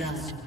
blood.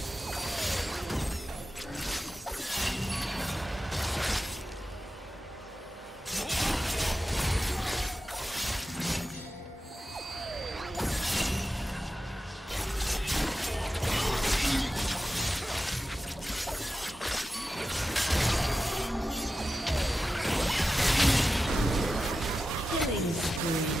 spree.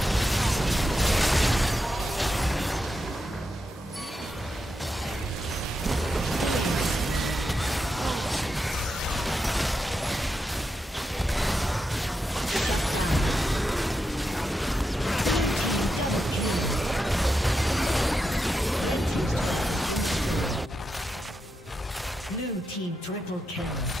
Triple kill.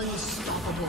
Unstoppable.